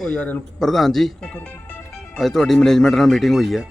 ਉਹ ਯਾਰ ਇਹਨੂੰ ਪ੍ਰਧਾਨ ਜੀ ਅੱਜ ਤੁਹਾਡੀ ਮੈਨੇਜਮੈਂਟ ਨਾਲ ਮੀਟਿੰਗ ਹੋਈ ਹੈ।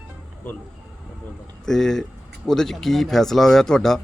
ਤੇ ਉਹਦੇ ਚ ਕੀ ਫੈਸਲਾ ਹੋਇਆ ਤੁਹਾਡਾ?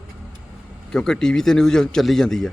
ਕਿਉਂਕਿ ਟੀਵੀ ਤੇ ਨਿਊਜ਼ ਚੱਲੀ ਜਾਂਦੀ ਹੈ।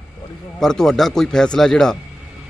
ਪਰ ਤੁਹਾਡਾ ਕੋਈ ਫੈਸਲਾ ਜਿਹੜਾ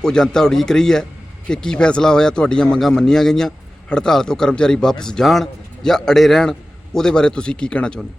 ਉਹ ਜਨਤਾ ਉਡੀਕ ਰਹੀ ਹੈ ਕਿ ਕੀ ਫੈਸਲਾ ਹੋਇਆ? ਤੁਹਾਡੀਆਂ ਮੰਗਾਂ ਮੰਨੀਆਂ ਗਈਆਂ। ਹੜਤਾਲ ਤੋਂ ਕਰਮਚਾਰੀ ਵਾਪਸ ਜਾਣ ਜਾਂ ਅੜੇ ਰਹਿਣ ਉਹਦੇ ਬਾਰੇ ਤੁਸੀਂ ਕੀ ਕਹਿਣਾ ਚਾਹੁੰਦੇ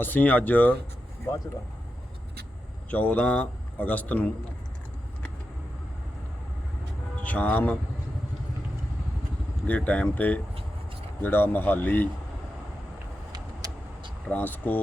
ਅਸੀਂ ਅੱਜ 14 ਅਗਸਤ ਨੂੰ ਸ਼ਾਮ ਦੇ ਟਾਈਮ ਤੇ ਜਿਹੜਾ ਮਹਾਲੀ ਟਰਾਂਸਕੋ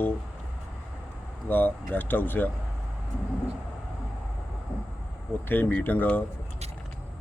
ਦਾ ਗੈਸਟ ਹਾਊਸ ਆ ਉੱਥੇ ਮੀਟਿੰਗ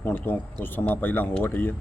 ਹੁਣ ਤੋਂ ਕੁਝ ਸਮਾਂ ਪਹਿਲਾਂ ਹੋ ਹਟੀ ਹੈ।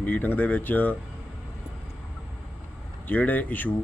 ਮੀਟਿੰਗ ਦੇ ਵਿੱਚ ਜਿਹੜੇ ਇਸ਼ੂ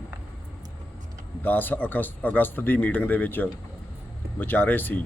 10 ਅਗਸਤ ਅਗਸਤ ਦੀ ਮੀਟਿੰਗ ਦੇ ਵਿੱਚ ਵਿਚਾਰੇ ਸੀ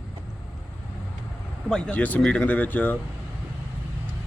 ਜਿਸ ਮੀਟਿੰਗ ਦੇ ਵਿੱਚ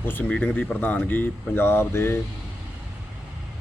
ਉਸ ਮੀਟਿੰਗ ਦੀ ਪ੍ਰਧਾਨਗੀ ਪੰਜਾਬ ਦੇ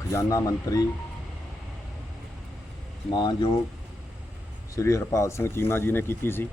ਖਜ਼ਾਨਾ ਮੰਤਰੀ ਮਾਨਯੋਗ ਸ੍ਰੀ ਹਰਪਾਲ ਸਿੰਘ ਚੀਮਾ ਜੀ ਨੇ ਕੀਤੀ ਸੀ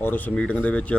ਔਰ ਉਸ ਮੀਟਿੰਗ ਦੇ ਵਿੱਚ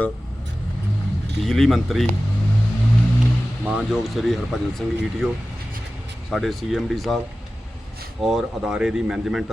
ਬਿਜਲੀ ਮੰਤਰੀ ਮਾਨਯੋਗ ਸ੍ਰੀ ਹਰਭਜਨ ਸਿੰਘ ਈਟੀਓ ਸਾਡੇ ਸੀਐਮਡੀ ਸਾਹਿਬ ਔਰ ਅਦਾਰੇ ਦੀ ਮੈਨੇਜਮੈਂਟ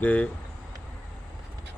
ਦੇ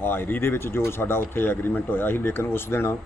ਹਾਜ਼ਰੀ ਦੇ ਵਿੱਚ ਜੋ ਸਾਡਾ ਉੱਥੇ ਐਗਰੀਮੈਂਟ ਹੋਇਆ ਸੀ, ਲੇਕਿਨ ਉਸ ਦਿਨ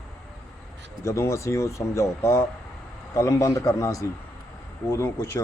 ਜਦੋਂ ਅਸੀਂ ਉਹ ਸਮਝੌਤਾ ਕਲਮਬੰਦ ਕਰਨਾ ਸੀ, ਉਦੋਂ ਕੁਝ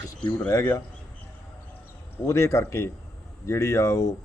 ਡਿਸਪਿਊਟ ਰਹਿ ਗਿਆ। ਉਹਦੇ ਕਰਕੇ ਜਿਹੜੀ ਆ ਉਹ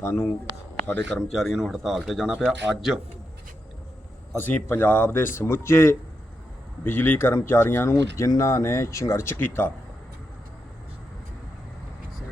ਸਾਨੂੰ ਸਾਡੇ ਕਰਮਚਾਰੀਆਂ ਨੂੰ ਹੜਤਾਲ ਤੇ ਜਾਣਾ ਪਿਆ। ਅੱਜ ਅਸੀਂ ਪੰਜਾਬ ਦੇ ਸਮੁੱਚੇ ਬਿਜਲੀ ਕਰਮਚਾਰੀਆਂ ਨੂੰ ਜਿਨ੍ਹਾਂ ਨੇ ਸੰਘਰਸ਼ ਕੀਤਾ।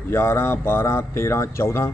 11 12 13 14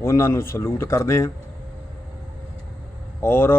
ਉਹਨਾਂ ਨੂੰ ਸਲੂਟ ਕਰਦੇ ਹਾਂ। ਔਰ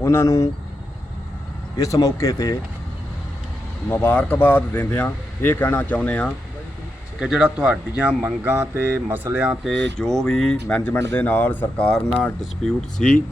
ਉਹਨਾਂ ਨੂੰ ਇਸ ਮੌਕੇ ਤੇ ਮੁਬਾਰਕਬਾਦ ਦਿੰਦਿਆਂ ਇਹ ਕਹਿਣਾ ਚਾਹੁੰਦੇ ਹਾਂ ਕਿ ਜਿਹੜਾ ਤੁਹਾਡੀਆਂ ਮੰਗਾਂ ਤੇ ਮਸਲਿਆਂ ਤੇ ਜੋ ਵੀ ਮੈਨੇਜਮੈਂਟ ਦੇ ਨਾਲ ਸਰਕਾਰ ਨਾਲ ਡਿਸਪਿਊਟ ਸੀ,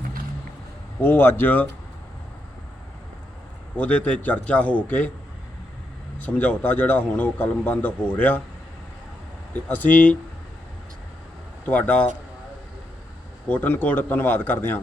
ਉਹ ਅੱਜ ਉਹਦੇ ਤੇ ਚਰਚਾ ਹੋ ਕੇ ਸਮਝੌਤਾ ਜਿਹੜਾ ਹੁਣ ਉਹ ਕਲਮਬੰਦ ਹੋ ਰਿਹਾ ਤੇ ਅਸੀਂ ਤੁਹਾਡਾ ਕੋਟਨ ਕੋਟ ਧੰਨਵਾਦ ਕਰਦੇ ਹਾਂ।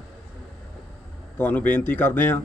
ਤੁਹਾਨੂੰ ਬੇਨਤੀ ਕਰਦੇ ਹਾਂ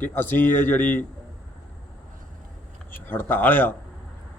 ਕਿ ਅਸੀਂ ਇਹ ਜਿਹੜੀ ਹੜਤਾਲ ਆ,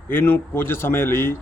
ਇਹਨੂੰ ਕੁਝ ਸਮੇਂ ਲਈ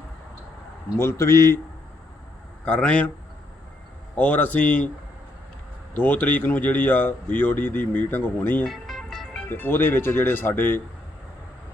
ਮੁਲਤਵੀ ਕਰ ਰਹੇ ਹਾਂ ਔਰ ਅਸੀਂ 2 ਤਰੀਕ ਨੂੰ ਜਿਹੜੀ ਆ ਬੀਓਡੀ ਦੀ ਮੀਟਿੰਗ ਹੋਣੀ ਹੈ ਤੇ ਉਹਦੇ ਵਿੱਚ ਜਿਹੜੇ ਸਾਡੇ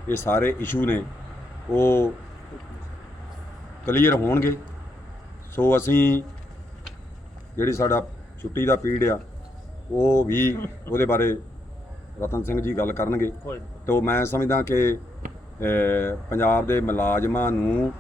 ਇਹ ਸਾਰੇ ਇਸ਼ੂ ਨੇ ਉਹ ਕਲੀਅਰ ਹੋਣਗੇ। ਸੋ ਅਸੀਂ ਜਿਹੜੀ ਸਾਡਾ ਛੁੱਟੀ ਦਾ ਪੀੜ ਆ ਉਹ ਵੀ ਉਹਦੇ ਬਾਰੇ ਰਤਨ ਸਿੰਘ ਜੀ ਗੱਲ ਕਰਨਗੇ। ਤੋ ਮੈਂ ਸਮਝਦਾ ਕਿ ਪੰਜਾਬ ਦੇ ਮੁਲਾਜ਼ਮਾਂ ਨੂੰ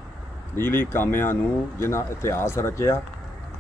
ਬਿਜਲੀ ਕਾਮਿਆਂ ਨੂੰ ਜਿਨ੍ਹਾਂ ਇਤਿਹਾਸ ਰਚਿਆ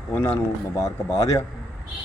ਉਹਨਾਂ ਨੂੰ ਮੁਬਾਰਕਬਾਦ ਆ।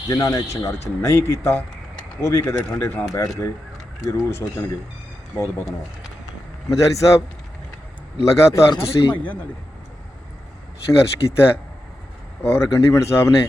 ਜਿਨ੍ਹਾਂ ਨੇ ਸੰਘਰਸ਼ ਨਹੀਂ ਕੀਤਾ ਉਹ ਵੀ ਕਦੇ ਠੰਡੇ ਥਾਂ ਬੈਠ ਕੇ ਜ਼ਰੂਰ ਸੋਚਣਗੇ। ਬਹੁਤ ਬਹੁਤ ਧੰਨਵਾਦ। ਮਜਾਰੀ ਸਾਹਿਬ ਲਗਾਤਾਰ ਤੁਸੀਂ ਸੰਘਰਸ਼ ਕੀਤਾ ਹੈ ਔਰ ਗੰਡੀਮੰਡ ਸਾਹਿਬ ਨੇ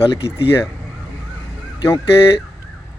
ਗੱਲ ਕੀਤੀ ਹੈ। ਕਿਉਂਕਿ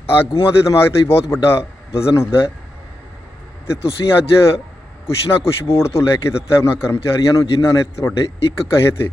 ਆਗੂਆਂ ਦੇ ਦਿਮਾਗ ਤੇ ਵੀ ਬਹੁਤ ਵੱਡਾ ਵਜ਼ਨ ਹੁੰਦਾ ਹੈ ਤੇ ਤੁਸੀਂ ਅੱਜ ਕੁਛ ਨਾ ਕੁਛ ਬੋਰਡ ਤੋਂ ਲੈ ਕੇ ਦਿੱਤਾ ਉਹਨਾਂ ਕਰਮਚਾਰੀਆਂ ਨੂੰ ਜਿਨ੍ਹਾਂ ਨੇ ਤੁਹਾਡੇ ਇੱਕ ਕਹੇ ਤੇ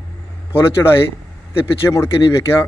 ਫੁੱਲ ਚੜਾਏ ਤੇ ਪਿੱਛੇ ਮੁੜ ਕੇ ਨਹੀਂ ਵੇਖਿਆ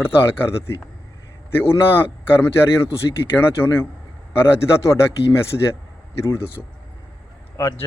ਹੜਤਾਲ ਕਰ ਦਿੱਤੀ। ਤੇ ਉਹਨਾਂ ਕਰਮਚਾਰੀਆਂ ਨੂੰ ਤੁਸੀਂ ਕੀ ਕਹਿਣਾ ਚਾਹੁੰਦੇ ਹੋ? ਔਰ ਅੱਜ ਦਾ ਤੁਹਾਡਾ ਕੀ ਮੈਸੇਜ ਹੈ? ਜ਼ਰੂਰ ਦੱਸੋ। ਅੱਜ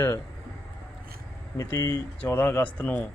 ਮਿਤੀ 14 ਅਗਸਤ ਨੂੰ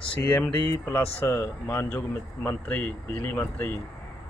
ਸੀਐਮਡੀ ਪਲੱਸ ਮਾਨਯੋਗ ਮੰਤਰੀ, ਬਿਜਲੀ ਮੰਤਰੀ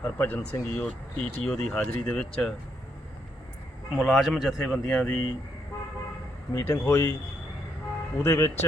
ਹਰਭਜਨ ਸਿੰਘ ਜੀ ਈਟੀਓ ਦੀ ਹਾਜ਼ਰੀ ਦੇ ਵਿੱਚ ਮੁਲਾਜ਼ਮ ਜਥੇਬੰਦੀਆਂ ਦੀ ਮੀਟਿੰਗ ਹੋਈ। ਉਹਦੇ ਵਿੱਚ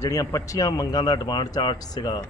ਜਿਹੜੀਆਂ 25 ਮੰਗਾਂ ਦਾ ਡਿਮਾਂਡ ਚਾਰਟ ਸੀਗਾ,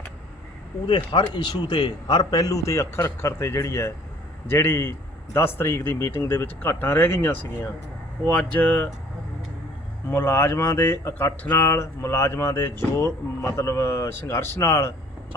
ਉਹਦੇ ਹਰ ਇਸ਼ੂ ਤੇ, ਹਰ ਪਹਿਲੂ ਤੇ ਅੱਖਰ ਅੱਖਰ ਤੇ ਜਿਹੜੀ ਹੈ, ਜਿਹੜੀ 10 ਤਰੀਕ ਦੀ ਮੀਟਿੰਗ ਦੇ ਵਿੱਚ ਘਾਟਾਂ ਰਹਿ ਗਈਆਂ ਸੀਗੀਆਂ। ਉਹ ਅੱਜ ਮੁਲਾਜ਼ਮਾਂ ਦੇ ਇਕੱਠ ਨਾਲ, ਮੁਲਾਜ਼ਮਾਂ ਦੇ ਜ਼ੋਰ, ਮਤਲਬ ਸੰਘਰਸ਼ ਨਾਲ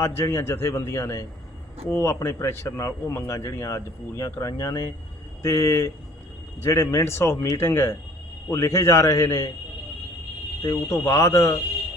ਅੱਜ ਜਿਹੜੀਆਂ ਜਥੇਬੰਦੀਆਂ ਨੇ, ਉਹ ਆਪਣੇ ਪ੍ਰੈਸ਼ਰ ਨਾਲ ਉਹ ਮੰਗਾਂ ਜਿਹੜੀਆਂ ਅੱਜ ਪੂਰੀਆਂ ਕਰਾਈਆਂ ਨੇ ਤੇ ਜਿਹੜੇ ਮਿੰਟਸ ਆਫ ਮੀਟਿੰਗ ਹੈ, ਉਹ ਲਿਖੇ ਜਾ ਰਹੇ ਨੇ ਤੇ ਉਹ ਤੋਂ ਬਾਅਦ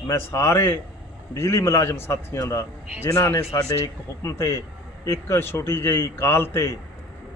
ਮੈਂ ਸਾਰੇ ਬਿਜਲੀ ਮੁਲਾਜ਼ਮ ਸਾਥੀਆਂ ਦਾ, ਜਿਨ੍ਹਾਂ ਨੇ ਸਾਡੇ ਇੱਕ ਹੁਕਮ ਤੇ, ਇੱਕ ਛੋਟੀ ਜਿਹੀ ਕਾਲ ਤੇ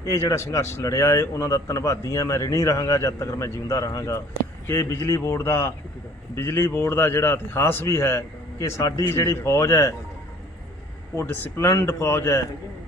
ਇਹ ਜਿਹੜਾ ਸੰਘਰਸ਼ ਲੜਿਆ ਹੈ ਉਹਨਾਂ ਦਾ ਧੰਨਵਾਦੀ ਆ ਮੈਂ ਰਿਣੀ ਰਹਾਂਗਾ, ਜਦ ਤੱਕ ਮੈਂ ਜਿਉਂਦਾ ਰਹਾਂਗਾ। ਕਿ ਬਿਜਲੀ ਬੋਰਡ ਦਾ, ਬਿਜਲੀ ਬੋਰਡ ਦਾ ਜਿਹੜਾ ਇਤਿਹਾਸ ਵੀ ਹੈ ਕਿ ਸਾਡੀ ਜਿਹੜੀ ਫੌਜ ਹੈ, ਉਹ ਡਿਸਪਲਿਨਡ ਫੌਜ ਹੈ।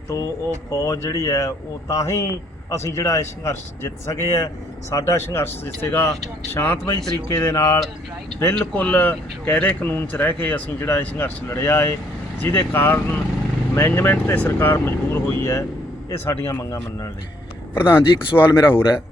ਤੋਂ ਉਹ ਫੌਜ ਜਿਹੜੀ ਹੈ, ਉਹ ਤਾਂ ਹੀ ਅਸੀਂ ਜਿਹੜਾ ਇਹ ਸੰਘਰਸ਼ ਜਿੱਤ ਸਕੇ ਹੈ। ਸਾਡਾ ਸੰਘਰਸ਼ ਸੀਗਾ ਸ਼ਾਂਤਮਈ ਤਰੀਕੇ ਦੇ ਨਾਲ, ਬਿਲਕੁਲ ਕਾਇਦੇ ਕਾਨੂੰਨ 'ਚ ਰਹਿ ਕੇ ਅਸੀਂ ਜਿਹੜਾ ਇਹ ਸੰਘਰਸ਼ ਲੜਿਆ ਹੈ ਜਿਹਦੇ ਕਾਰਨ ਮੈਨੇਜਮੈਂਟ ਤੇ ਸਰਕਾਰ ਮਜਬੂਰ ਹੋਈ ਹੈ। ਇਹ ਸਾਡੀਆਂ ਮੰਗਾਂ ਮੰਨਣ ਲਈ। ਪ੍ਰਧਾਨ ਜੀ, ਇੱਕ ਸਵਾਲ ਮੇਰਾ ਹੋਰ ਹੈ।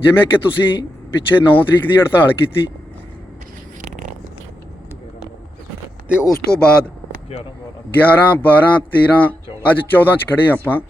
ਜਿਵੇਂ ਕਿ ਤੁਸੀਂ ਪਿੱਛੇ 9 ਤਰੀਕ ਦੀ ਹੜਤਾਲ ਕੀਤੀ ਤੇ ਉਸ ਤੋਂ ਬਾਅਦ 11 12 13 ਅੱਜ 14 ਚ ਖੜੇ ਹਾਂ ਆਪਾਂ।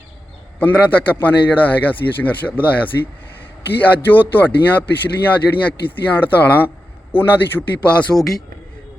15 ਤੱਕ ਆਪਾਂ ਨੇ ਜਿਹੜਾ ਹੈਗਾ ਸੀ, ਇਹ ਸੰਘਰਸ਼ ਵਧਾਇਆ ਸੀ। ਕਿ ਅੱਜ ਉਹ ਤੁਹਾਡੀਆਂ ਪਿਛਲੀਆਂ ਜਿਹੜੀਆਂ ਕੀਤੀਆਂ ਹੜਤਾਲਾਂ, ਉਹਨਾਂ ਦੀ ਛੁੱਟੀ ਪਾਸ ਹੋ ਗਈ?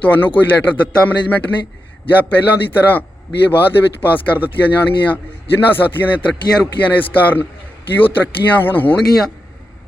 ਤੁਹਾਨੂੰ ਕੋਈ ਲੈਟਰ ਦਿੱਤਾ ਮੈਨੇਜਮੈਂਟ ਨੇ? ਜਾਂ ਪਹਿਲਾਂ ਦੀ ਤਰ੍ਹਾਂ ਵੀ ਇਹ ਬਾਅਦ ਦੇ ਵਿੱਚ ਪਾਸ ਕਰ ਦਿੱਤੀਆਂ ਜਾਣਗੀਆਂ। ਜਿਨ੍ਹਾਂ ਸਾਥੀਆਂ ਦੀਆਂ ਤਰੱਕੀਆਂ ਰੁਕੀਆਂ ਨੇ ਇਸ ਕਾਰਨ ਕਿ ਉਹ ਤਰੱਕੀਆਂ ਹੁਣ ਹੋਣਗੀਆਂ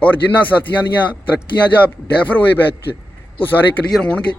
ਔਰ ਜਿਨ੍ਹਾਂ ਸਾਥੀਆਂ ਦੀਆਂ ਤਰੱਕੀਆਂ ਜਾਂ ਡੈਫਰ ਹੋਏ ਬੈਚ ਉਹ ਸਾਰੇ ਕਲੀਅਰ ਹੋਣਗੇ।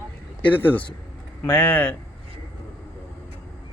ਇਹਦੇ ਤੇ ਦੱਸੋ। ਮੈਂ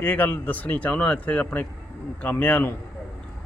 ਇਹ ਗੱਲ ਦੱਸਣੀ ਚਾਹੁੰਦਾ ਇੱਥੇ ਆਪਣੇ ਕਾਮਿਆਂ ਨੂੰ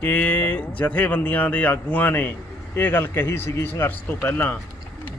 ਕਿ ਜਥੇਬੰਦੀਆਂ ਦੇ ਆਗੂਆਂ ਨੇ ਇਹ ਗੱਲ ਕਹੀ ਸੀਗੀ ਸੰਘਰਸ਼ ਤੋਂ ਪਹਿਲਾਂ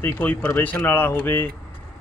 ਤੇ ਕੋਈ ਪ੍ਰਵੇਸ਼ਨ ਵਾਲਾ ਹੋਵੇ,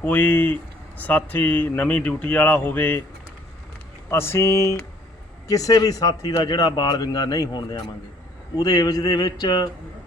ਕੋਈ ਸਾਥੀ ਨਵੀਂ ਡਿਊਟੀ ਵਾਲਾ ਹੋਵੇ ਅਸੀਂ ਕਿਸੇ ਵੀ ਸਾਥੀ ਦਾ ਜਿਹੜਾ ਬਾਲ ਵਿੰਗਾ ਨਹੀਂ ਹੋਣ ਦੇਵਾਂਗੇ। ਉਹਦੇ ਇਵਜ ਦੇ ਵਿੱਚ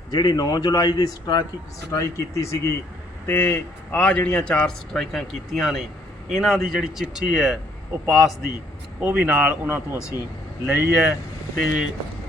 ਜਿਹੜੀ 9 ਜੁਲਾਈ ਦੀ ਸਟ੍ਰਾਈਕ ਸਟ੍ਰਾਈਕ ਕੀਤੀ ਸੀਗੀ ਤੇ ਆ ਜਿਹੜੀਆਂ ਚਾਰ ਸਟ੍ਰਾਈਕਾਂ ਕੀਤੀਆਂ ਨੇ, ਇਹਨਾਂ ਦੀ ਜਿਹੜੀ ਚਿੱਠੀ ਹੈ, ਉਹ ਪਾਸ ਦੀ, ਉਹ ਵੀ ਨਾਲ ਉਹਨਾਂ ਤੋਂ ਅਸੀਂ ਲਈ ਹੈ ਤੇ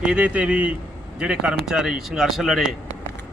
ਇਹਦੇ ਤੇ ਵੀ ਜਿਹੜੇ ਕਰਮਚਾਰੀ ਸੰਘਰਸ਼ ਲੜੇ,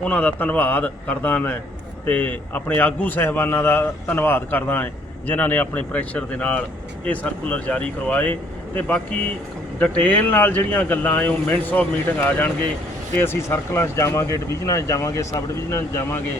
ਉਹਨਾਂ ਦਾ ਧੰਨਵਾਦ ਕਰਦਾ ਮੈਂ ਤੇ ਆਪਣੇ ਆਗੂ ਸਹਿਬਾਨਾਂ ਦਾ ਧੰਨਵਾਦ ਕਰਦਾ ਹਾਂ। ਜਿਨ੍ਹਾਂ ਨੇ ਆਪਣੇ ਪ੍ਰੈਸ਼ਰ ਦੇ ਨਾਲ ਇਹ ਸਰਕੂਲਰ ਜਾਰੀ ਕਰਵਾਏ ਤੇ ਬਾਕੀ ਡਿਟੇਲ ਨਾਲ ਜਿਹੜੀਆਂ ਗੱਲਾਂ ਐ ਉਹ ਮਿੰਟਸ ਆਫ ਮੀਟਿੰਗ ਆ ਜਾਣਗੇ ਕਿ ਅਸੀਂ ਸਰਕਲਾਂ 'ਚ ਜਾਵਾਂਗੇ ਡਿਵੀਜ਼ਨਾਂ 'ਚ ਜਾਵਾਂਗੇ ਸਬ ਡਿਵੀਜ਼ਨਾਂ 'ਚ ਜਾਵਾਂਗੇ।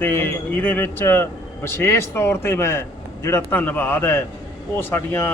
ਤੇ ਇਹਦੇ ਵਿੱਚ ਵਿਸ਼ੇਸ਼ ਤੌਰ ਤੇ ਮੈਂ ਜਿਹੜਾ ਧੰਨਵਾਦ ਹੈ, ਉਹ ਸਾਡੀਆਂ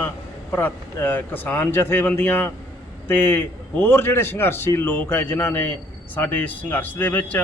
ਭਰਾ ਕਿਸਾਨ ਜਥੇਬੰਦੀਆਂ ਤੇ ਹੋਰ ਜਿਹੜੇ ਸੰਘਰਸ਼ੀਲ ਲੋਕ ਹੈ, ਜਿਨ੍ਹਾਂ ਨੇ ਸਾਡੇ ਸੰਘਰਸ਼ ਦੇ ਵਿੱਚ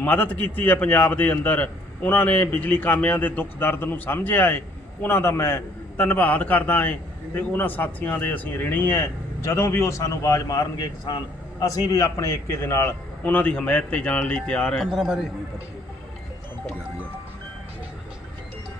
ਮਦਦ ਕੀਤੀ ਹੈ ਪੰਜਾਬ ਦੇ ਅੰਦਰ ਉਹਨਾਂ ਨੇ ਬਿਜਲੀ ਕਾਮਿਆਂ ਦੇ ਦੁੱਖ ਦਰਦ ਨੂੰ ਸਮਝਿਆ ਹੈ ਉਹਨਾਂ ਦਾ ਮੈਂ ਧੰਨਵਾਦ ਕਰਦਾ ਹਾਂ ਤੇ ਉਹਨਾਂ ਸਾਥੀਆਂ ਦੇ ਅਸੀਂ ਰਿਣੀ ਹੈ ਜਦੋਂ ਵੀ ਉਹ ਸਾਨੂੰ ਆਵਾਜ਼ ਮਾਰਨਗੇ ਕਿਸਾਨ ਅਸੀਂ ਵੀ ਆਪਣੇ ਏਕੇ ਦੇ ਨਾਲ ਉਹਨਾਂ ਦੀ ਹਮਾਇਤ ਤੇ ਜਾਣ ਲਈ ਤਿਆਰ ਹੈ 15 ਬਾਰੇ।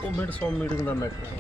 ਉਹ ਮਿੰਟ 100 ਮੀਟਿੰਗ ਦਾ ਮੈਟਰ